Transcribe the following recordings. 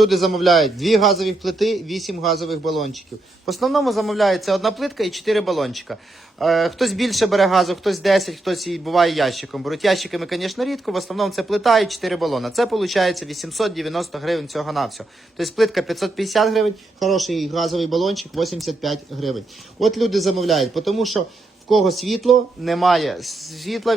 Люди замовляють дві газові плити, вісім газових балончиків. В основному замовляється одна плитка і чотири балончика. Е, хтось більше бере газу, хтось 10, хтось і буває ящиком. Беруть ящиками, звісно, рідко. В основному це плита і 4 балона. Це виходить 890 гривень цього на всього. Тобто плитка 550 гривень, хороший газовий балончик 85 гривень. От люди замовляють, тому що кого світло немає, світла,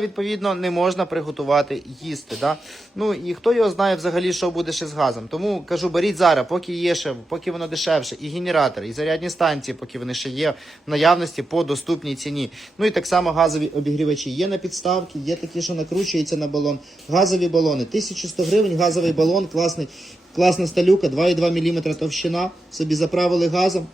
відповідно, не можна приготувати їсти. Да? Ну і хто його знає взагалі, що буде ще з газом. Тому кажу, беріть зараз, поки є ще, поки воно дешевше, і генератори, і зарядні станції, поки вони ще є в наявності по доступній ціні. Ну і так само газові обігрівачі. Є на підставки, є такі, що накручуються на балон. Газові балони. 1100 гривень, газовий балон, класний. Класна сталюка, 2,2 мм товщина. Собі заправили газом,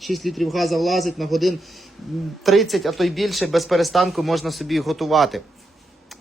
6 літрів газу влазить на годин 30, а то й більше без перестанку можна собі готувати.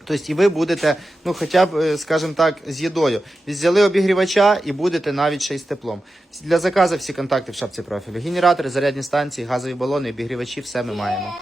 Тобто і ви будете, ну хоча б, е, скажімо так, з їдою. Взяли обігрівача і будете навіть ще й з теплом. Для заказу всі контакти в шапці профілю. Генератори, зарядні станції, газові балони, обігрівачі, все ми маємо.